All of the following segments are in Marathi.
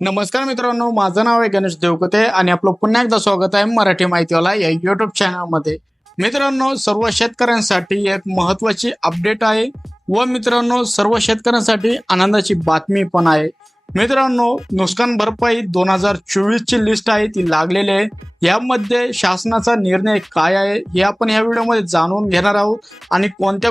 नमस्कार मित्रांनो माझं नाव आहे गणेश देवकते आणि आपलं पुन्हा एकदा स्वागत आहे मराठी माहितीवाला या युट्यूब चॅनलमध्ये मित्रांनो सर्व शेतकऱ्यांसाठी एक महत्वाची अपडेट आहे व मित्रांनो सर्व शेतकऱ्यांसाठी आनंदाची बातमी पण आहे. मित्रांनो नुकसान भरपाई दोन हजार चोवीसची लिस्ट आहे ती लागलेली आहे. यामध्ये शासनाचा निर्णय काय आहे हे आपण या व्हिडिओमध्ये जाणून घेणार आहोत. आणि कोणत्या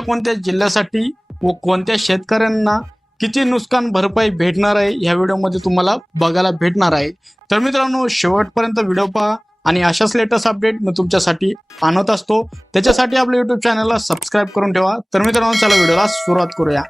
कोणत्या जिल्ह्यासाठी व कोणत्या शेतकऱ्यांना किती नुकसान भरपाई भेटणार आहे ह्या व्हिडिओमध्ये तुम्हाला बघायला भेटणार आहे. तर मित्रांनो शेवटपर्यंत व्हिडिओ पहा आणि अशाच लेटेस्ट अपडेट मी तुमच्यासाठी आणत असतो. त्याच्यासाठी आपल्या युट्यूब चॅनलला सबस्क्राईब करून ठेवा. तर मित्रांनो चला व्हिडिओला सुरुवात करूया.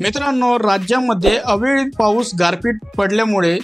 मित्रांनो राज्यामध्ये अवेळी पाऊस गारपीट पडल्यामुळे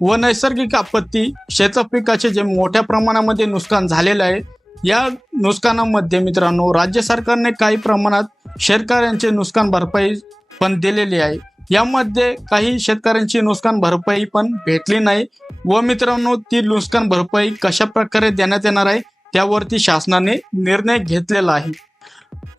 व नैसर्गिक आपत्ती शेतपिकाचे जे मोठ्या प्रमाणामध्ये नुकसान झालेलं आहे या नुकसानामध्ये मित्रांनो राज्य सरकारने काही प्रमाणात शेतकऱ्यांचे नुकसान भरपाई पण दिलेली आहे. यामध्ये काही शेतकऱ्यांची नुकसान भरपाई पण भेटली नाही. व मित्रांनो ती नुकसान भरपाई कशा प्रकारे देण्यात येणार आहे त्यावरती शासनाने निर्णय घेतलेला आहे.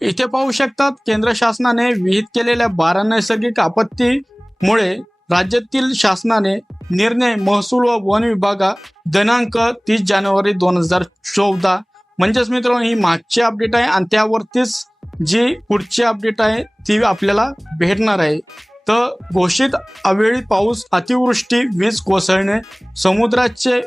इथे पाहू शकतात केंद्र शासनाने विहित केलेल्या बारा नैसर्गिक आपत्तीमुळे राज्यातील शासनाने निर्णय महसूल व वन विभागा दिनांक तीस जानेवारी दोन हजार चौदा. म्हणजेच मित्रांनो ही मागची अपडेट आहे आणि त्यावरतीच जी पुढची अपडेट आहे ती आपल्याला भेटणार आहे. तर घोषित अवेळी पाऊस अतिवृष्टी वीज कोसळणे समुद्राचे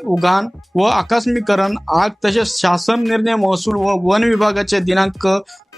उगाण व आकस्मीकरण आग तसेच शासन निर्णय महसूल व वन विभागाचे दिनांक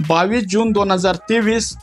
बावीस जून दोन हजार तेवीस.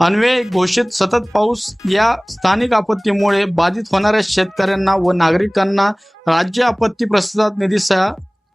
अन्वये घोषित सतत पाऊस या स्थानिक आपत्तीमुळे बाधित होणाऱ्या शेतकऱ्यांना व नागरिकांना राज्य आपत्ती प्रतिसाद निधीसह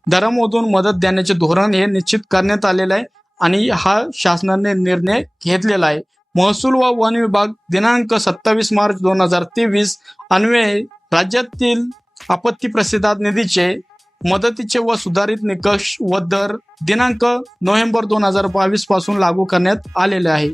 दरामधून मदत देण्याचे धोरण हे निश्चित करण्यात आलेलं आहे. आणि हा शासनाने निर्णय घेतलेला आहे. महसूल व वन विभाग दिनांक सत्तावीस मार्च दोन हजार तेवीस अन्वये राज्यातील आपत्ती प्रसिद्धात निधीचे मदतीचे व सुधारित निकष व दर दिनांक नोव्हेंबर दोन हजार बावीसपासून लागू करण्यात आलेले आहे.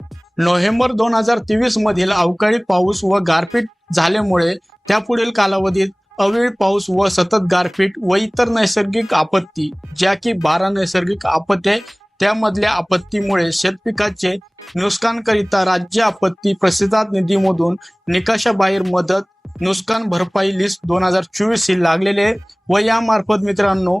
नोव्हेंबर दोन हजार तेवीस मधील अवकाळी पाऊस व गारपीट झाल्यामुळे त्यापुढील कालावधीत अवेळी पाऊस व सतत गारपीट व इतर नैसर्गिक आपत्ती ज्या की बारा नैसर्गिक आपत्ते त्यामधल्या आपत्तीमुळे शेतपिकाचे नुकसानकरिता राज्य आपत्ती प्रतिसाद निधीमधून निकषाबाहेर मदत नुकसान भरपाई लिस्ट दोन हजार चोवीस ही लागलेले व यामार्फत मित्रांनो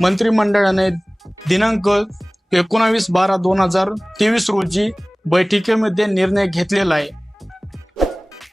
मंत्रिमंडळाने दिनांक एकोणावीस बारा दोन हजार तेवीस रोजी बैठकीमध्ये निर्णय घेतलेला आहे.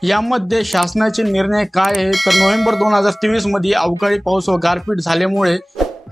यामध्ये शासनाचे निर्णय काय आहे? तर नोव्हेंबर दोन हजार तेवीसमध्ये अवकाळी पाऊस व गारपीट झाल्यामुळे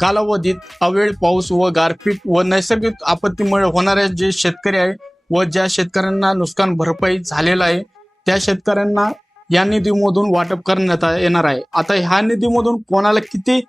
कालावधीत अवेळ पाऊस व गारपीट व नैसर्गिक आपत्तीमुळे होणारे जे शेतकरी आहे व ज्या शेतकऱ्यांना नुकसान भरपाई झालेलं आहे त्या शेतकऱ्यांना या निधीमधून वाटप करण्यात येणार आहे. आता ह्या निधीमधून कोणाला किती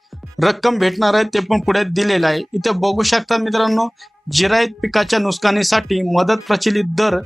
रक्कम भेटणार आहे ते पण पुढे दिलेलं आहे. इथे बघू शकता मित्रांनो जिरायत पिकाच्या नुकसानीसाठी मदत प्रचलित दर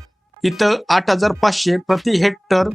इथं आठ हजार पाचशे प्रति हेक्टर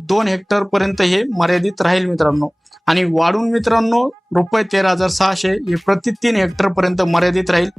दोन हेक्टर पर्यंत हे मर्यादित राहील मित्रांनो. आणि वाढून मित्रांनो रुपये तेरा हजार सहाशे हे प्रति तीन हेक्टर पर्यंत मर्यादित राहील.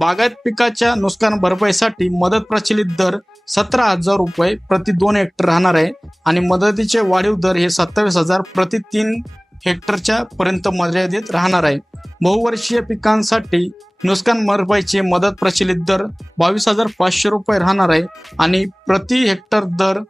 बागायत पिकाच्या नुकसान भरपाईसाठी मदत प्रचलित दर सतरा हजार रुपये प्रति दोन हेक्टर राहणार आहे. आणि मदतीचे वाढीव दर हे सत्तावीस हजार प्रति तीन हेक्टरच्या पर्यंत मर्यादित राहणार आहे. बहुवर्षीय पिकांसाठी नुकसान भरपाईची मदत प्रचलित दर बावीस हजार पाचशे रुपये राहणार आहे. आणि प्रति हेक्टर दर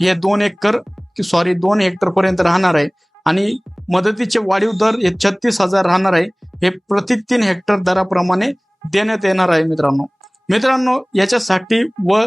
हे दोन एकर सॉरी दोन हेक्टर पर्यंत राहणार आहे. आणि मदतीचे वाढीव दर हे छत्तीस हजार राहणार आहे. हे प्रति तीन हेक्टर दराप्रमाणे देण्यात येणार आहे मित्रांनो. मित्रांनो याच्यासाठी व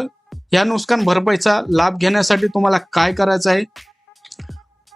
या नुकसान भरपाईचा लाभ घेण्यासाठी तुम्हाला काय करायचं आहे?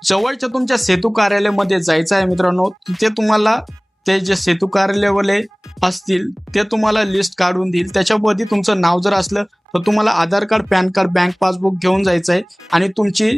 जवळच्या तुमच्या सेतू कार्यालयामध्ये जायचं आहे मित्रांनो. तिथे तुम्हाला ते जे सेतू कार्यालयवाले असतील ते तुम्हाला लिस्ट काढून देईल. त्याच्यामध्ये तुमचं नाव जर असलं तर तुम्हाला Aadhaar card PAN card bank passbook घेऊन जायचं आहे आणि तुमची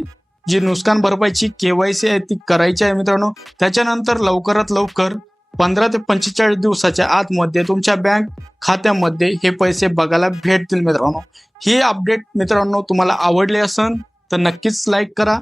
जी नुकसान भरपाईची केवायसी आहे ती करायची आहे मित्रांनो. त्याच्यानंतर लवकरात लवकर पंधरा ते पंचेचाळीस दिवसाच्या आतमध्ये तुमच्या बँक खात्यामध्ये हे पैसे बघायला भेटतील मित्रांनो. ही अपडेट मित्रांनो तुम्हाला आवडली असेल तर नक्कीच लाईक करा.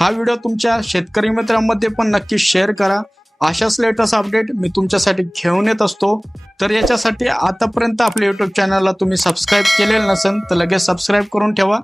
हा व्हिडिओ तुमच्या शेतकरी मित्रांमध्ये पण नक्की शेअर करा. अशाच लेटेस्ट अपडेट मी तुमच्यासाठी घेऊन येत असतो. तर याच्यासाठी आतापर्यंत आपल्या युट्यूब चॅनलला तुम्ही सबस्क्राईब केलेलं नसेल तर लगेच सबस्क्राईब करून ठेवा.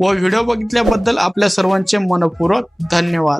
व व्हिडिओ बघितल्याबद्दल आपल्या सर्वांचे मनपूर्वक धन्यवाद.